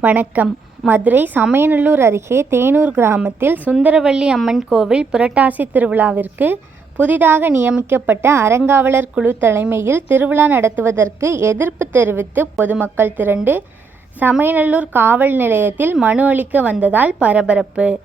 வணக்கம். மதுரை சமயநல்லூர் அருகே தேனூர் கிராமத்தில் சுந்தரவள்ளி அம்மன் கோவில் புரட்டாசி திருவிழாவிற்கு புதிதாக நியமிக்கப்பட்ட அறங்காவலர் குழு தலைமையில் திருவிழா நடத்துவதற்கு எதிர்ப்பு தெரிவித்து பொதுமக்கள் திரண்டு சமயநல்லூர் காவல் நிலையத்தில் மனு அளிக்க வந்ததால் பரபரப்பு.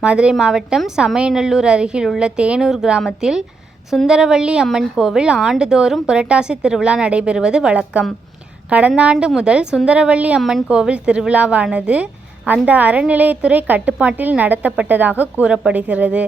மதுரை மாவட்டம் சமயநல்லூர் அருகில் உள்ள தேனூர் கிராமத்தில் சுந்தரவள்ளி அம்மன் கோவில் ஆண்டுதோறும் புரட்டாசி திருவிழா நடைபெறுவது வழக்கம். கடந்த ஆண்டு முதல் சுந்தரவள்ளி அம்மன் கோவில் திருவிழாவானது அந்த அறநிலையத்துறை கட்டுப்பாட்டில் நடத்தப்பட்டதாக கூறப்படுகிறது.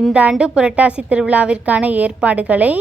இந்த ஆண்டு புரட்டாசி திருவிழாவிற்கான ஏற்பாடுகளை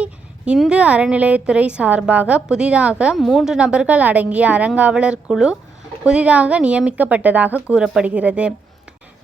இந்து அறநிலையத்துறை சார்பாக புதிதாக மூன்று நபர்கள் அடங்கிய அறங்காவலர் குழு புதிதாக நியமிக்கப்பட்டதாக கூறப்படுகிறது.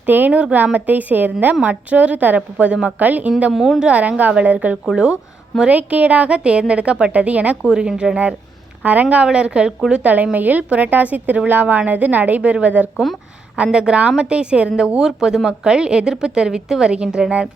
தேனூர் கிராமத்தை சேர்ந்த மற்றொரு தரப்பு பொதுமக்கள் இந்த மூன்று அறங்காவலர்கள் குழு முறைகேடாக தேர்ந்தெடுக்கப்பட்டது என கூறுகின்றனர். அறங்காவலர்கள் குழு தலைமையில் புரட்டாசி திருவிழாவானது நடைபெறுவதற்கும் அந்த கிராமத்தை சேர்ந்த ஊர் பொதுமக்கள் எதிர்ப்பு தெரிவித்து வருகின்றனர்.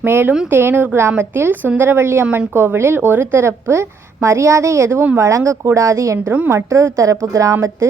மேலும் தேனூர் கிராமத்தில் சுந்தரவள்ளி அம்மன் கோவிலில் ஒரு தரப்பு மரியாதை எதுவும் வழங்கக்கூடாது என்றும் மற்றொரு தரப்பு கிராமத்து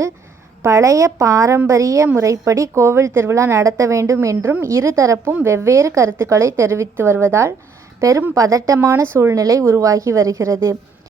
பழைய பாரம்பரிய முறைப்படி கோவில் திருவிழா நடத்த வேண்டும் என்றும் இரு தரப்பும் வெவ்வேறு கருத்துக்களை தெரிவித்து வருவதால் பெரும் பதட்டமான சூழ்நிலை உருவாகி வருகிறது.